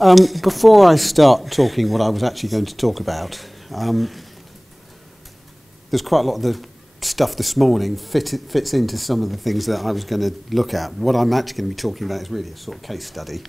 Um, before I start talking what I was actually going to talk about, um, there's quite a lot of the stuff this morning fit, fits into some of the things that I was going to look at. What I'm actually going to be talking about is really a sort of case study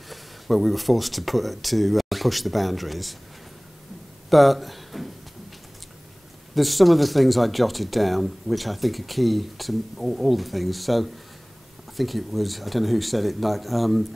where we were forced to, put, to uh, push the boundaries. But there's some of the things I jotted down which I think are key to all, all the things. So I think it was, I don't know who said it, like, um,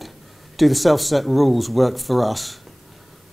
do the self-set rules work for us?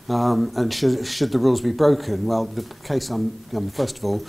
Um, and should, should the rules be broken? Well, the case I'm, um, first of all,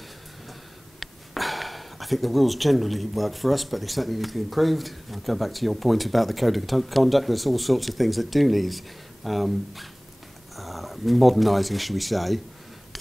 I think the rules generally work for us, but they certainly need to be improved. I'll go back to your point about the code of conduct. There's all sorts of things that do need um, uh, modernising, should we say.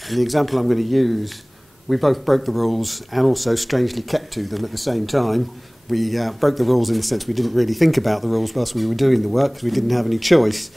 And the example I'm going to use we both broke the rules and also strangely kept to them at the same time. We uh, broke the rules in the sense we didn't really think about the rules whilst we were doing the work because we didn't have any choice.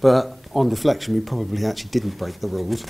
But on reflection, we probably actually didn't break the rules.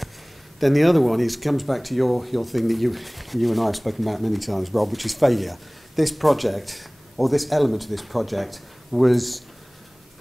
Then the other one is comes back to your, your thing that you, you and I have spoken about many times, Rob, which is failure. This project, or this element of this project, was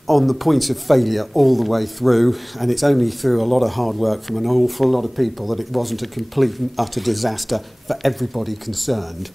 on the point of failure all the way through, and it's only through a lot of hard work from an awful lot of people that it wasn't a complete and utter disaster for everybody concerned.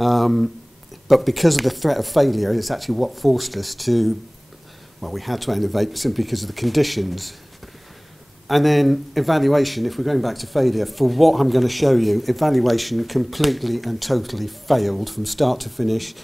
Um, but because of the threat of failure, it's actually what forced us to, well, we had to innovate simply because of the conditions And then evaluation, if we're going back to failure, for what I'm going to show you, evaluation completely and totally failed from start to finish.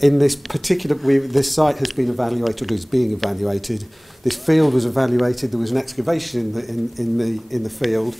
In this particular, we, this site has been evaluated, or is being evaluated. This field was evaluated, there was an excavation in the, in, in the, in the field,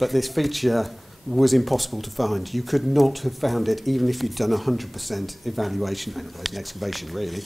but this feature was impossible to find. You could not have found it even if you'd done 100% evaluation, and it was an excavation really.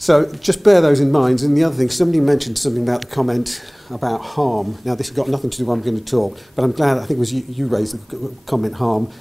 So just bear those in mind. And the other thing, somebody mentioned something about the comment about harm. Now this has got nothing to do with what I'm going to talk, but I'm glad, I think it was you, you raised the comment harm.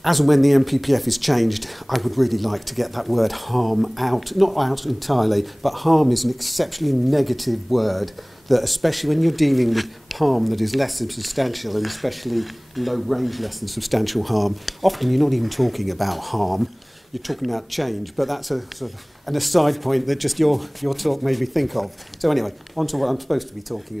As and when the NPPF is changed, I would really like to get that word harm out, not out entirely, but harm is an exceptionally negative word that especially when you're dealing with harm that is less than substantial and especially low range less than substantial harm, often you're not even talking about harm, you're talking about change, but that's a sort of an aside point that just your, your talk made me think of. So anyway, on to what I'm supposed to be talking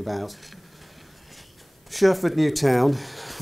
about. Sherford New Town,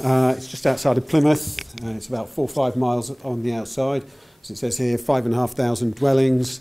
uh, it's just outside of Plymouth, uh, it's about four or five miles on the outside, as it says here, five and a half thousand dwellings,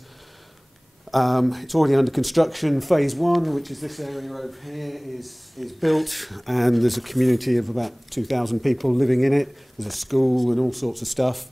Um, it's already under construction. Phase one, which is this area over here, is, is built, and there's a community of about 2,000 people living in it. There's a school and all sorts of stuff.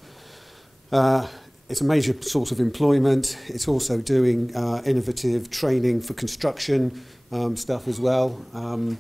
Uh, It's a major source of employment. It's also doing uh, innovative training for construction um, stuff as well. Um,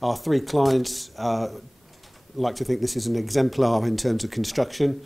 our three clients uh, like to think this is an exemplar in terms of construction.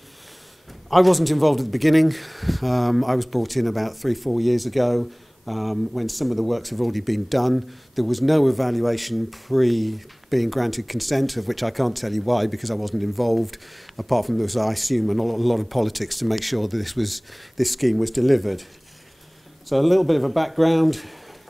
I wasn't involved at the beginning. Um, I was brought in about three, four years ago um, when some of the works have already been done. There was no evaluation pre being granted consent, of which I can't tell you why because I wasn't involved, apart from there was, I assume, a lot, of politics to make sure that this, was, this scheme was delivered. So a little bit of a background.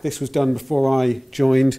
This was done before I joined.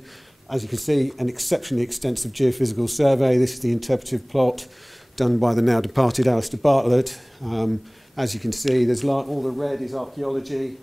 As you can see, an exceptionally extensive geophysical survey. This is the interpretive plot done by the now departed Alistair Bartlett. Um, as you can see, there's all the red is archaeology,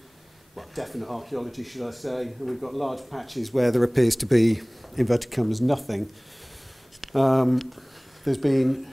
definite archaeology, should I say, and we've got large patches where there appears to be, inverted commas, nothing. Um, there's been,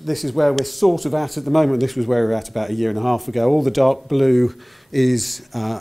this is where we're sort of at at the moment. This was where we were at about a year and a half ago. All the dark blue is uh,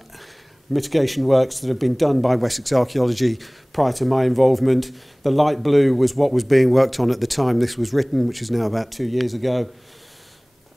mitigation works that have been done by Wessex Archaeology prior to my involvement. The light blue was what was being worked on at the time this was written, which is now about two years ago.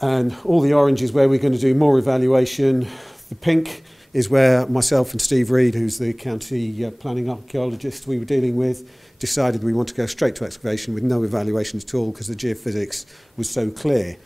and all the orange is where we're going to do more evaluation. The pink is where myself and Steve Reed, who's the county uh, planning archaeologist we were dealing with, decided we want to go straight to excavation with no evaluation at all because the geophysics was so clear.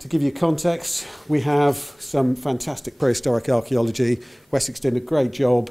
To give you context, we have some fantastic prehistoric archaeology. Wessex did a great job,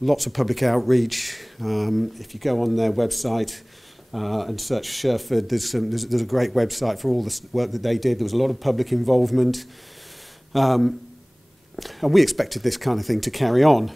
lots of public outreach. Um, if you go on their website, uh, and search Sherford, there's, some, there's, there's a great website for all the work that they did. There was a lot of public involvement. Um, and we expected this kind of thing to carry on.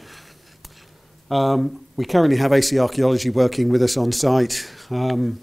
Um, we currently have AC Archaeology working with us on site. Um,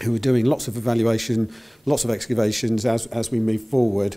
who are doing lots of evaluation, lots of excavations as, as we move forward.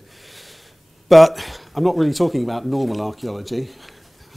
But I'm not really talking about normal archaeology.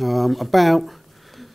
Um, about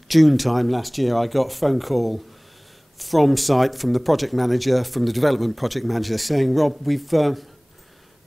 June time last year, I got a phone call from site, from the project manager, from the development project manager, saying, Rob, we've uh,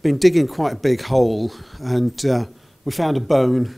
been digging quite a big hole and uh, we found a bone.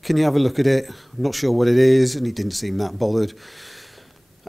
Can you have a look at it? I'm not sure what it is. And he didn't seem that bothered.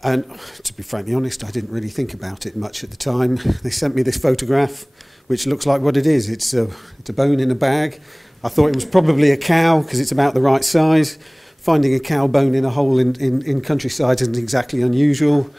And to be frankly honest, I didn't really think about it much at the time. They sent me this photograph, which looks like what it is. It's a, it's a bone in a bag. I thought it was probably a cow because it's about the right size. Finding a cow bone in a hole in, in, in countryside isn't exactly unusual.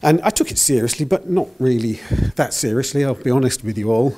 And I took it seriously, but not really that seriously, I'll be honest with you all.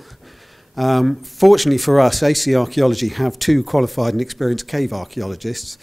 Um, fortunately for us, AC Archaeology have two qualified and experienced cave archaeologists,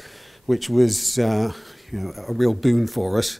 which was uh, you know, a real boon for us.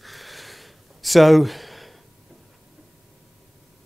So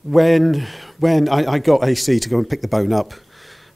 when, when I, I got AC to go and pick the bone up,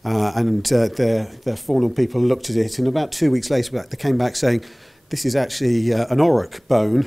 uh, and uh, their, their faunal people looked at it, and about two weeks later they came back saying, this is actually uh, an auroch bone.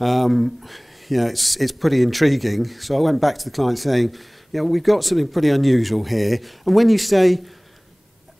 Um, you know, it's, it's pretty intriguing. So I went back to the client saying, you know, we've got something pretty unusual here. And when you say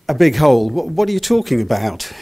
a big hole, what, what are you talking about?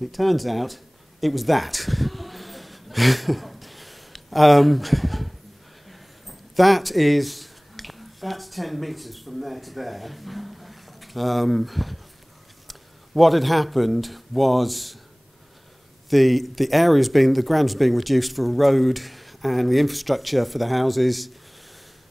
It turns out it was that. um, that is, that's 10 metres from there to there. Um, what had happened was the, the areas being, the ground was being reduced for a road and the infrastructure for the houses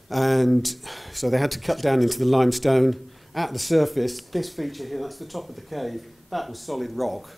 and so they had to cut down into the limestone. At the surface, this feature here, that's the top of the cave, that was solid rock,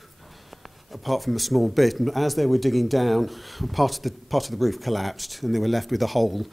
apart from a small bit. And as they were digging down, part of the, part of the roof collapsed and they were left with a hole,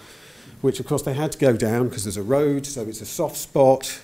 which of course they had to go down because there's a road, so it's a soft spot.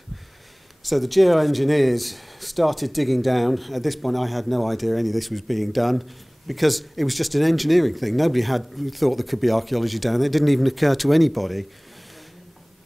So the geoengineers started digging down. At this point, I had no idea any of this was being done because it was just an engineering thing. Nobody had thought there could be archaeology down there. It didn't even occur to anybody.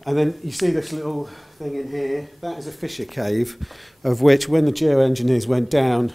And then you see this little thing in here. That is a fissure cave, of which when the geoengineers went down,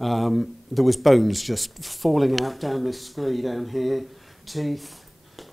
um, there was bones just falling out down this scree down here, teeth.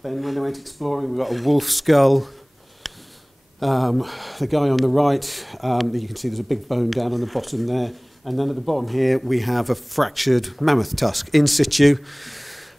Then when they went exploring, we got a wolf skull. Um, the guy on the right, um, you can see there's a big bone down on the bottom there. And then at the bottom here, we have a fractured mammoth tusk in situ.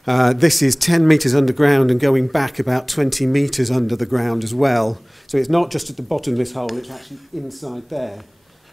Uh, this is 10 metres underground and going back about 20 metres under the ground as well. So it's not just at the bottom of this hole, it's actually inside there.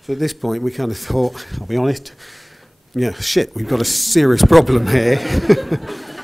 So at this point, we kind of thought, I'll be honest, yeah, shit, we've got a serious problem here.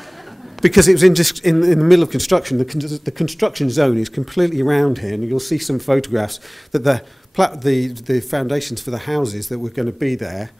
because it was in, just in, in the middle of construction. The, con the construction zone is completely around here, and you'll see some photographs that the, the, the foundations for the houses that were going to be there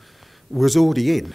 was already in.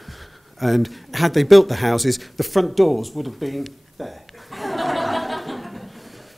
And had they built the houses, the front doors would have been there.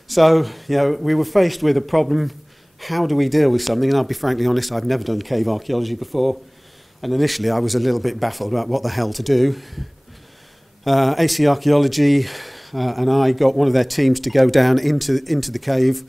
so, you know, we were faced with a problem. How do we deal with something? And I'll be frankly honest, I've never done cave archaeology before. And initially, I was a little bit baffled about what the hell to do. Uh, AC Archaeology uh, and I got one of their teams to go down into, into the cave.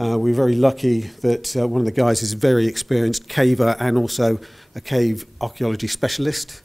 Uh, we were very lucky that uh, one of the guys is a very experienced caver and also a cave archaeology specialist.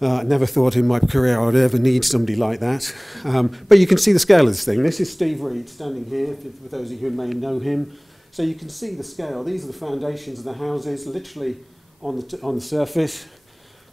Uh, I never thought in my career I would ever need somebody like that. Um, but you can see the scale of this thing. This is Steve Reed standing here, for those of you who may know him. So you can see the scale. These are the foundations of the houses, literally on the, on the surface.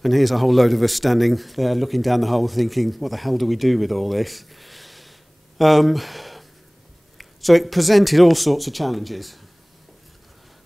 And here's a whole load of us standing there looking down the hole thinking, what the hell do we do with all this? Um, so it presented all sorts of challenges.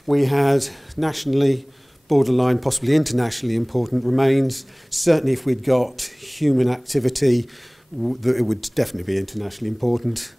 We had nationally, borderline, possibly internationally important remains. Certainly if we'd got human activity, it would definitely be internationally important.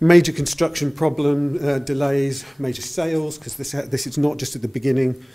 Major construction problem uh, delays, major sales, because this, this is not just at the beginning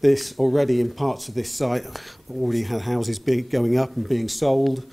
this already in parts of this site already had houses being, going up and being sold.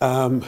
Um,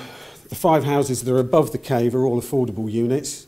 the five houses that are above the cave are all affordable units,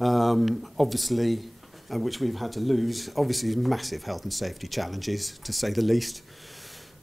um, obviously, uh, which we've had to lose, obviously massive health and safety challenges, to say the least.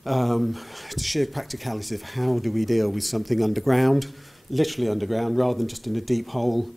Um, the sheer practicality of how do we deal with something underground, literally underground, rather than just in a deep hole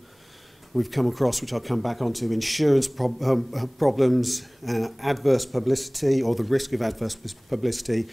We've come across, which I'll come back onto, insurance prob um, problems, uh, adverse publicity or the risk of adverse publicity,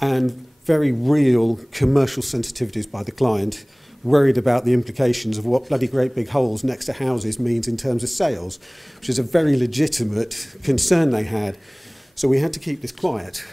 and very real commercial sensitivities by the client worried about the implications of what bloody great big holes next to houses means in terms of sales, which is a very legitimate concern they had. So we had to keep this quiet.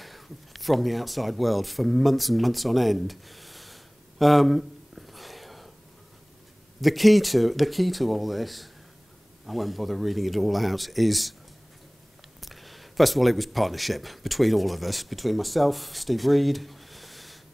from the outside world for months and months on end. Um, the key to the key to all this, I won't bother reading it all out, is first of all it was partnership between all of us, between myself, Steve Reed,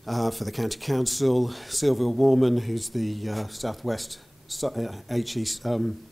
uh, for the county council, Sylvia Warman, who's the uh, Southwest uh, HE um,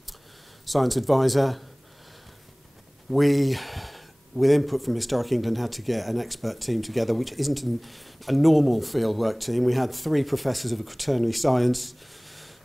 science advisor. We, with input from Historic England, had to get an expert team together, which isn't an, a normal fieldwork team. We had three professors of quaternary science,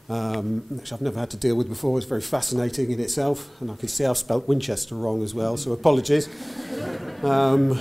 um, which I've never had to deal with before. It's very fascinating in itself, and I can see I've spelt Winchester wrong as well, so apologies. um,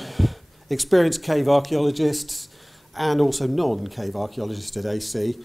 experienced cave archaeologists and also non-cave archaeologists at AC,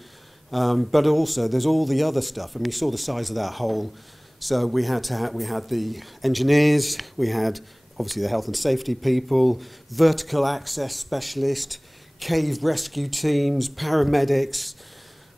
um, but also there's all the other stuff. I mean, you saw the size of that hole, so we had to ha we had the engineers, we had obviously the health and safety people, vertical access specialist, cave rescue teams, paramedics.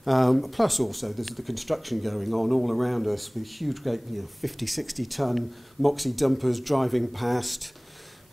Um, plus also there's the construction going on all around us with huge, great, you know, 50, 60 ton Moxie dumpers driving past,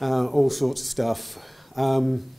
uh, all sorts of stuff. Um,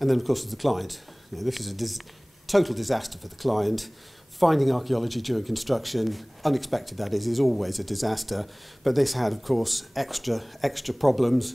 and then of course there's the client. You know, this is a dis total disaster for the client. Finding archaeology during construction, unexpected that is, is always a disaster. But this had, of course, extra, extra problems.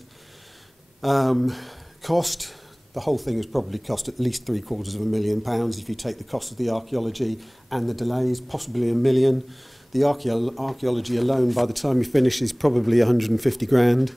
Um, cost, the whole thing has probably cost at least three quarters of a million pounds if you take the cost of the archaeology and the delays, possibly a million. The archaeology alone, by the time you finish, is probably 150 grand.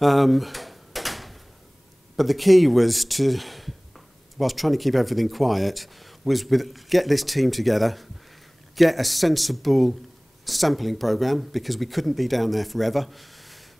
Um, but the key was to whilst trying to keep everything quiet, was with get this team together, get a sensible sampling program because we couldn't be down there forever.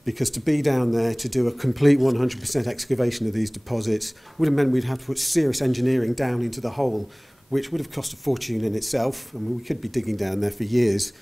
Because to be down there to do a complete 100% excavation of these deposits would have meant we'd have to put serious engineering down into the hole, which would have cost a fortune in itself. I mean, we could be digging down there for years,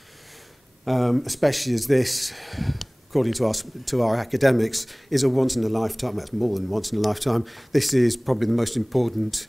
um, especially as this according to our, to our academics, is a once in a lifetime, that's more than once in a lifetime. This is probably the most important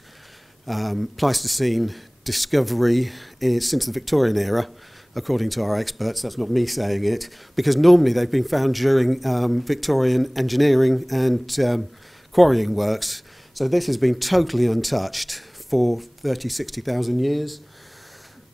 um, Pleistocene discovery is, since the Victorian era, according to our experts, that's not me saying it, because normally they've been found during um, Victorian engineering and um, quarrying works. So this has been totally untouched for 30, 60,000 years.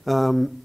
Um,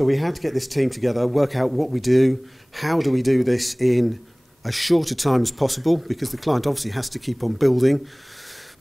So we had to get this team together, work out what we do, how do we do this in as short a time as possible, because the client obviously has to keep on building,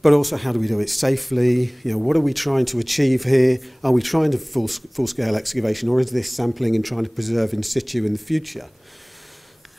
but also how do we do it safely? You know, what are we trying to achieve here? Are we trying to full, full-scale excavation, or is this sampling and trying to preserve in situ in the future?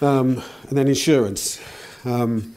Um, and then insurance. Um,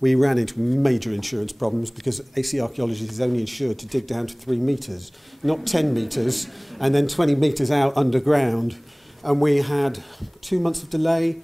we ran into major insurance problems because AC Archaeology is only insured to dig down to three metres, not 10 metres, and then 20 metres out underground. And we had two months of delay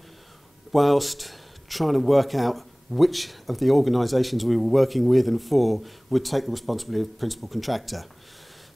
whilst trying to work out which of the organisations we were working with and for would take the responsibility of principal contractor.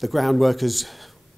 The ground workers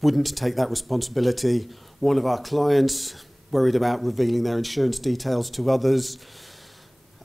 wouldn't take that responsibility. One of our clients worried about revealing their insurance details to others.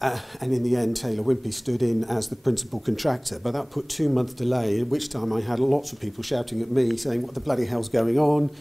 Uh, and in the end, Taylor Wimpey stood in as the principal contractor. But that put two month delay, at which time I had lots of people shouting at me, saying, what the bloody hell's going on?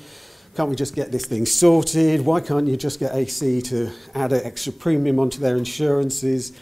Can't we just get this thing sorted? Why can't you just get AC to add an extra premium onto their insurances?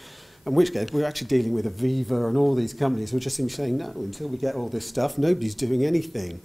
In which case, we're actually dealing with Aviva and all these companies who are just saying, no, until we get all this stuff, nobody's doing anything.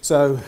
So,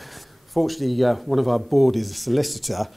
fortunately, uh, one of our board is a solicitor,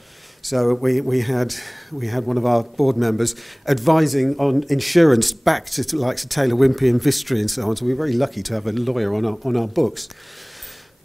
So we, we, had, we had one of our board members advising on insurance back to to Taylor Wimpey and Vistry and so on. So we were very lucky to have a lawyer on our, on our books.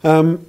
Um,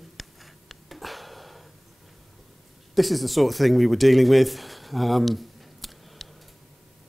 this is the sort of thing we were dealing with. Um,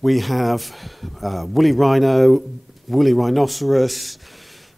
we have uh, woolly rhino, woolly rhinoceros,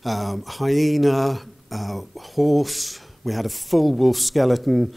um, hyena, uh, horse. We had a full wolf skeleton,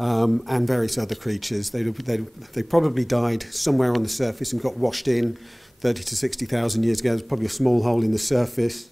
um, and various other creatures. They, they, they probably died somewhere on the surface and got washed in 30 to 60,000 years ago. There's probably a small hole in the surface.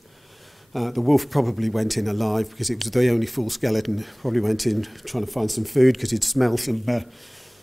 Uh, the wolf probably went in alive because it was the only full skeleton. Probably went in trying to find some food because he'd smelled some, uh,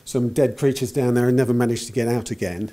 some dead creatures down there and never managed to get out again.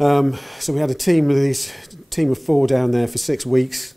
Um, so we had a team of these team of four down there for six weeks.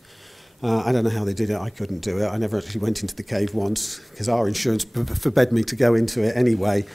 Uh, I don't know how they did it. I couldn't do it. I never actually went into the cave once because our insurance forbade me to go into it anyway.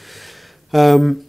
Um,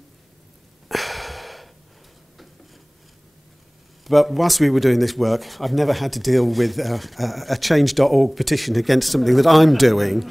But whilst we were doing this work, I've never had to deal with a, a, a change.org petition against something that I'm doing.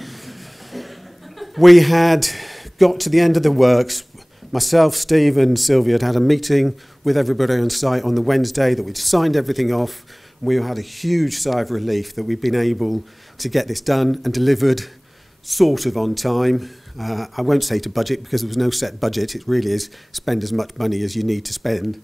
We had got to the end of the works. Myself, Steve, and Sylvia had had a meeting with everybody on site on the Wednesday that we'd signed everything off. We had a huge sigh of relief that we'd been able to get this done and delivered sort of on time. Uh, I won't say to budget because there was no set budget. It really is spend as much money as you need to spend.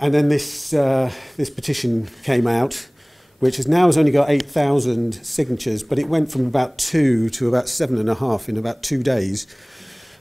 And then this, uh, this petition came out, which has now has only got 8,000 signatures, but it went from about two to about seven and a half in about two days.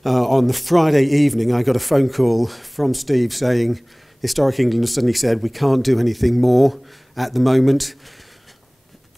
Uh, on the Friday evening, I got a phone call from Steve saying, Historic England suddenly said, we can't do anything more at the moment.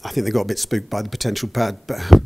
I think they got a bit spooked by the potential bad,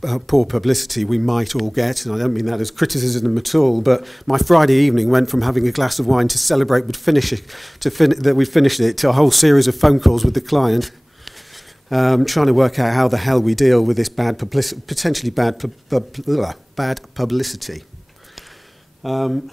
uh, poor publicity we might all get, and I don't mean that as criticism at all. But my Friday evening went from having a glass of wine to celebrate we'd finish it, to fin- that we'd finished it, to a whole series of phone calls with the client, um, trying to work out how the hell we deal with this bad potentially bad, pub- bad publicity. Um,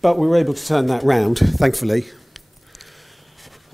but we were able to turn that round, thankfully.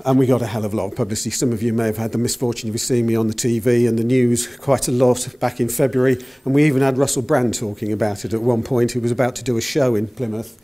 And we got a hell of a lot of publicity. Some of you may have had the misfortune of seeing me on the TV and the news quite a lot back in February. And we even had Russell Brand talking about it at one point, who was about to do a show in Plymouth.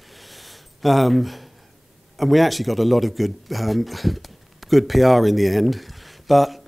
Um, and we actually got a lot of good, um, good PR in the end. But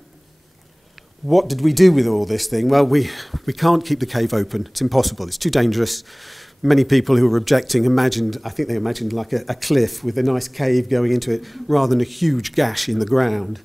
what did we do with all this thing? Well, we, we can't keep the cave open. It's impossible. It's too dangerous many people who were objecting imagined, I think they imagined like a, a cliff with a nice cave going into it rather than a huge gash in the ground.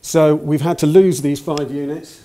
So we've had to lose these five units,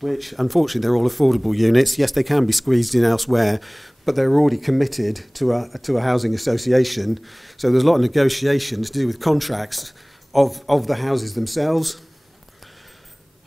which unfortunately they're all affordable units. Yes, they can be squeezed in elsewhere, but they're already committed to a, to a housing association. So there's a lot of negotiation to do with contracts of, of the houses themselves.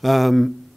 Um,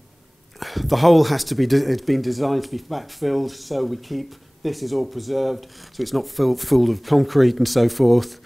the hole has to be, it's been designed to be backfilled, so we keep this is all preserved, so it's not full, full of concrete and so forth.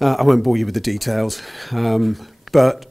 Uh, I won't bore you with the details, um, but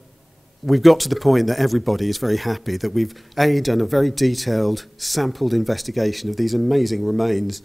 we've got to the point that everybody is very happy that we've A, done a very detailed, sampled investigation of these amazing remains,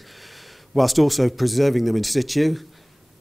whilst also preserving them in situ.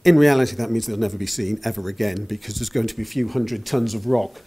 In reality, that means they'll never be seen ever again because there's going to be a few hundred tons of rock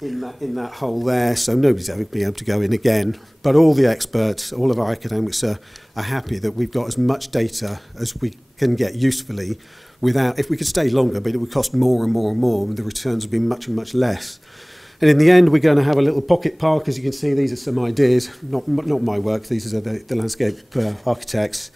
in that, in that hole there, so nobody's ever been able to go in again. But all the experts, all of our academics are, are happy that we've got as much data as we can get usefully without, if we could stay longer, but it would cost more and more and more, and the returns would be much and much less. And in the end, we're going to have a little pocket park. As you can see, these are some ideas, not, not my work, these are the, the landscape uh, architects,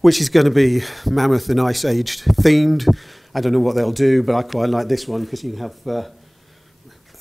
which is going to be mammoth and ice aged themed. I don't know what they'll do, but I quite like this one because you have uh,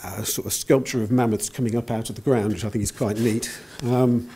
a sort of sculpture of mammoths coming up out of the ground, which I think is quite neat. Um,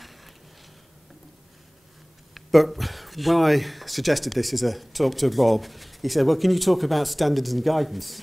but when I suggested this as a talk to Rob, he said, well, can you talk about standards and guidance?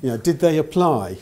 You know, did they apply?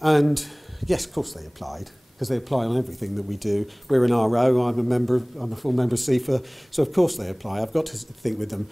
And yes, of course they applied, because they apply on everything that we do. We're an RO, I'm a member, I'm a full member of CIFA, so of course they apply. I've got to think with them.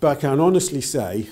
But I can honestly say,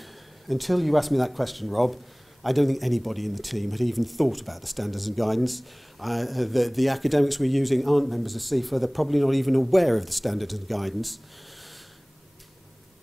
until you asked me that question, Rob, I don't think anybody in the team had even thought about the standards and guidance. Uh, the, the academics we're using aren't members of CIFA. They're probably not even aware of the standards and guidance.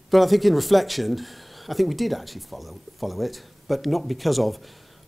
But I think in reflection, I think we did actually follow, follow it, but not because of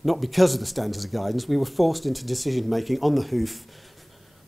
not because of the standards of guidance. We were forced into decision making on the hoof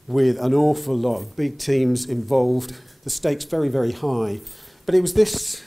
with an awful lot of big teams involved, the stakes very, very high. But it was this,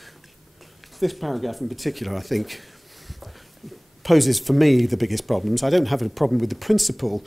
this paragraph in particular, I think, poses for me the biggest problems. I don't have a problem with the principle,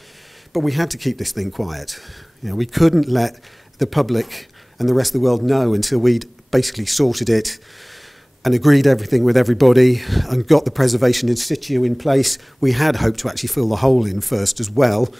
but we had to keep this thing quiet. You know, we couldn't let the public and the rest of the world know until we'd basically sorted it and agreed everything with everybody and got the preservation in situ in place. We had hoped to actually fill the hole in first as well,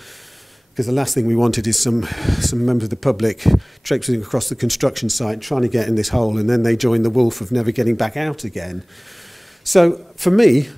because the last thing we wanted is some, some members of the public traipsing across the construction site trying to get in this hole and then they join the wolf of never getting back out again. So for me,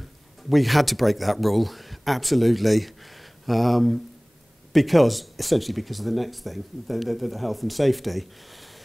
we had to break that rule, absolutely, um, because essentially because of the next thing, the, the, the health and safety.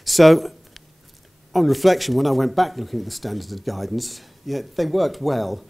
So, on reflection, when I went back looking at the standards and guidance, yeah, they worked well,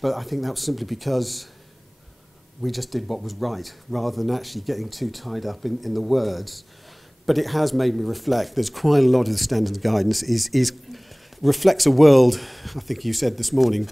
but I think that was simply because we just did what was right, rather than actually getting too tied up in, in the words. But it has made me reflect. There's quite a lot of the standards and guidance is, is reflects a world, I think you said this morning,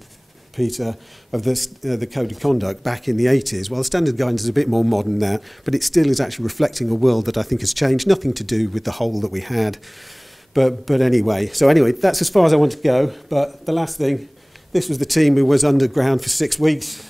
Peter, of this, uh, the Code of Conduct back in the 80s. Well, the standard guidance is a bit more modern now, but it still is actually reflecting a world that I think has changed, nothing to do with the hole that we had. But, but anyway, so anyway, that's as far as I want to go. But the last thing, this was the team who was underground for six weeks.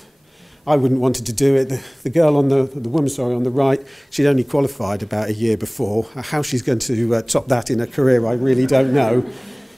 I wouldn't wanted to do it. The, the girl on the, the woman, sorry, on the right, she'd only qualified about a year before. How she's going to uh, top that in her career, I really don't know.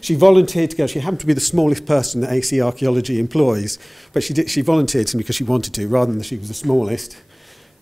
She volunteered to go. She happened to be the smallest person that AC Archaeology employs, but she, did, she volunteered to because she wanted to, rather than that she was the smallest.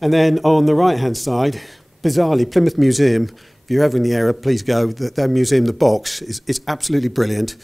And then on the right-hand side, bizarrely, Plymouth Museum, if you're ever in the area, please go. Their museum, The Box, is, is absolutely brilliant.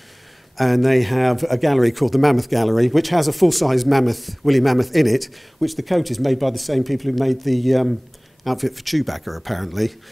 And they have a gallery called the Mammoth Gallery, which has a full-size mammoth, woolly mammoth in it, which the coat is made by the same people who made the um, outfit for Chewbacca, apparently.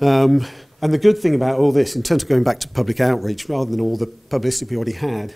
Um, and the good thing about all this, in terms of going back to public outreach, rather than all the publicity we already had,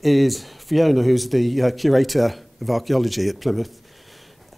is Fiona, who's the uh, curator of archaeology at Plymouth,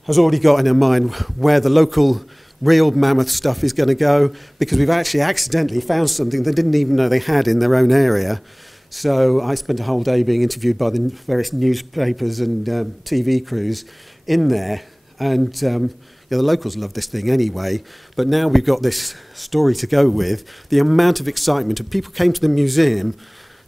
has already got in her mind where the local real mammoth stuff is going to go, because we've actually accidentally found something they didn't even know they had in their own area. So I spent a whole day being interviewed by the various newspapers and um, TV crews in there, and um, you know, the locals love this thing anyway. But now we've got this story to go with. The amount of excitement of people came to the museum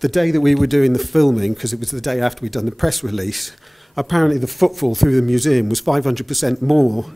the day that we were doing the filming, because it was the day after we'd done the press release. Apparently, the footfall through the museum was 500% more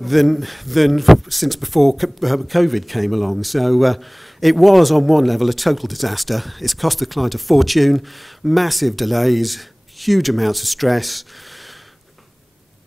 than than since before uh, COVID came along. So uh, it was, on one level, a total disaster. It's cost the client a fortune, massive delays, huge amounts of stress.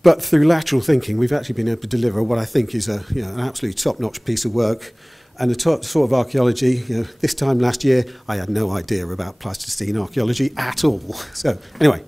But through lateral thinking, we've actually been able to deliver what I think is a, you know, an absolutely top-notch piece of work and the top, sort of archaeology, you know, this time last year, I had no idea about Pleistocene archaeology at all. So anyway,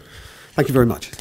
thank you very much.